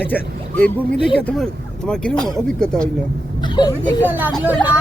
আচ্ছা এই বমি দেখে তোমার তোমার কীরকম অভিজ্ঞতা হইল? লাগল না।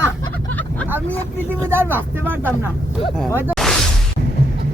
আমি এই পৃথিবীতে আর পারতাম না। হ্যাঁ। হয়তো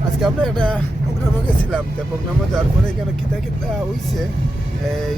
আজকে আমরা একটা প্রোগ্রামে গেছিলাম। তো প্রোগ্রামে যাওয়ার পরে এখানে খেতে খেতে হইছে।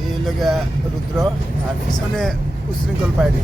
এই লগা রুদ্র আর পিছনে উশৃঙ্খল পাইডি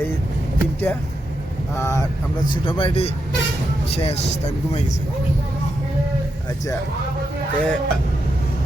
এই তিনটা। আর আমরা ছোট পাইডি শেষ তাই ঘুমাই গেছে। আচ্ছা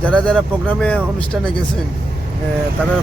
যারা যারা প্রোগ্রামে অনুষ্ঠানে গেছেন তারা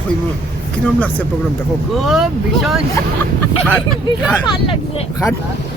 কিরম লাগছে প্রোগ্রামটা? খুব খুব ভীষণ।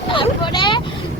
তারপরে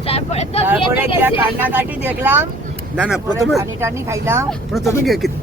তারপরে তো তারপরে গিয়া কান্নাকাটি দেখলাম। না না প্রথমে পানি টানি খাইলাম। প্রথমে গিয়ে কি-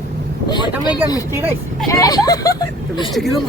প্রথমে গিয়ে মিষ্টি খাইছি। মিষ্টি কিরম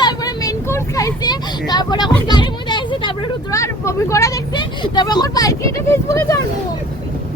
তারপরে মেন কোর্স খাইছে। তারপরে এখন গাড়ির মধ্যে আসছে তারপরে রুদ্র আর বমি করা দেখছে। তারপরে এখন বাইকে এটা ফেসবুকে জানব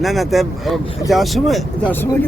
না না তে যাওয়ার সময় যাওয়ার সময় কি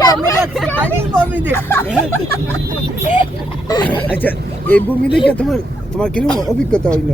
বমি খালি বমি দেখছি। আচ্ছা এই বমি দেখে তোমার তোমার কীরকম অভিজ্ঞতা হইল?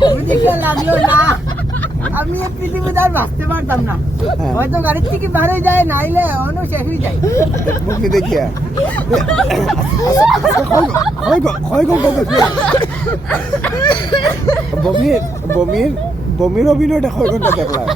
বমি লাগল না। আমি এই পৃথিবীতে আর ভাবতে পারতাম না। হ্যাঁ। হয়তো গাড়ির থেকে হয়ে যায় নাইলে অন্য শেষ হয়ে যায়। বমি দেখিয়া। হয় হয় গল্প দেখি বমির বমির বমির অভিনয়টা কয় ঘণ্টা দেখলাম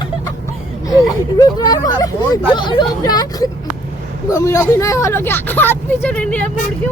বমির অভিনয় হলো কি হাত পিছনে নিয়ে মুরগি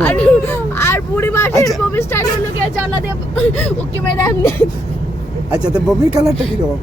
আর আর বুড়ি মাসের। বমি হলো কি জানা দিয়ে ওকে মেরে এমনে আচ্ছা তো বমির কালারটা কীরকম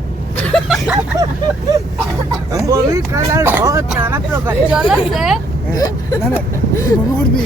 বমি কালার বহুত নানা প্রকারের চলেছে হ্যাঁ, না না তুই বমি করবি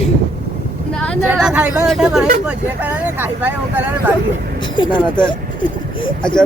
না যেটা না খাইবা ওটা বাড়িব যে কালারে খাইবা ও কালারে বাড়িব না না তে আচ্ছা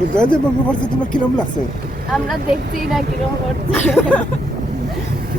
রুদ্র যে বমি করছে তোমার কিরম লাগছে? আমরা দেখছি না কীরকম করছে।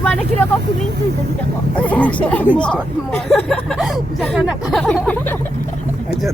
মানে কীরকম ফিলিংস আচ্ছা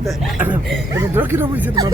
রুদ্র কিরম হয়েছে তোমার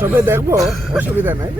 সবে দেখব অসুবিধা নাই।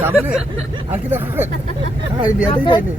সামনে আর কি কাকার বিয়াতেই যায়নি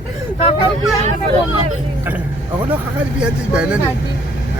এখনও কাকার বিয়াতেই যায় নি?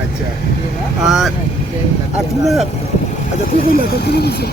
আচ্ছা। আর আর তোমরা আচ্ছা তুই কইলা তোর কিরম হয়েছে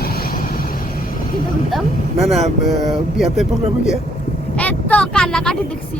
দিতাম না না বিয়াতে প্রোগ্রামে গিয়া? এত কান্নাকাটি দেখছি।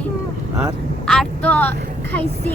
আর? আর তো খাইছি।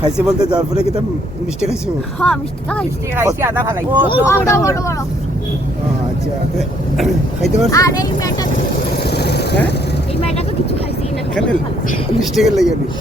খাইছে বলতে যাওয়ার পরে কি তুমি মিষ্টি খাইছো? হ্যাঁ মিষ্টি তো খাইছি। খাইছি আদা খালাই ও বড় বড় বড় আচ্ছা তে খাইতে পারছ? আর এই মেয়েটা হ্যাঁ? এই মেয়েটা তো কিছু খাইছি না। কেন মিষ্টি খেলে গেলি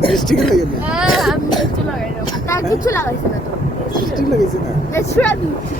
খেলে গেলি হ্যাঁ, আমি কিছু লাগাই না তার কিছু লাগাইছে না তো। মিষ্টি লেগেছে না? ন্যাচারাল বিউটি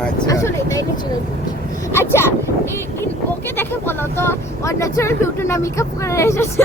আচ্ছা। আসলে এটাই ন্যাচারাল বিউটি আচ্ছা এই- এই- ওকে দেখে বলো তো ওর ন্যাচারাল বিউটি না মেকআপ করে এসেছে?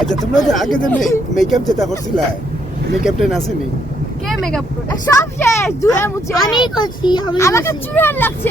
আচ্ছা তোমরা যে আগে যে মেকআপ যেটা করছিলা মেকআপটা কে মেকআপ করে সব শেষ ধুয়ে মুছে। আমি করছি আমাকে চুড়ান লাগছে।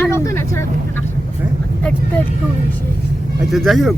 আর ওকে ন্যাচারাল বিউটি না হ্যাঁ এক্সপেক্ট করেছি আচ্ছা যাই হোক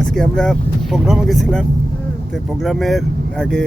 আজকে আমরা প্রোগ্রামে গেছিলাম। তো প্রোগ্রামের আগে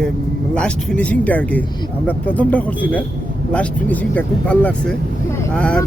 লাস্ট ফিনিশিংটা আর কি। আমরা প্রথমটা করছি না লাস্ট ফিনিশিংটা খুব ভালো লাগছে। আর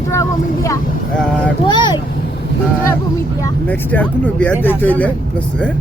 নেক্সট আর কোনো বিয়া যাইতে হইলে plus, হ্যাঁ?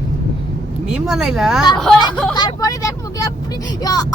মিম বানাইলা? তারপরে তারপরে দেখব কি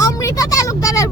অমৃতা তালুকদারের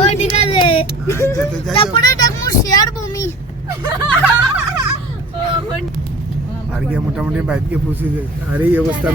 ওই ঠিক আছে আচ্ছা, হোক, তারপরে দেখব শেয়ার ভূমি আর গিয়ে মোটামুটি বাইকে পৌঁছে যায় আর এই অবস্থা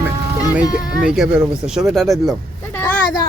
মেকআপের অবস্থা? সবে টাটা দিলাম। দাদা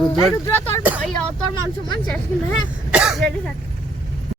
রুদ্র? রুদ্র তোর ইয়া, তোর মান সম্মান শেষ কিন্তু হ্যাঁ। রেডি থাক।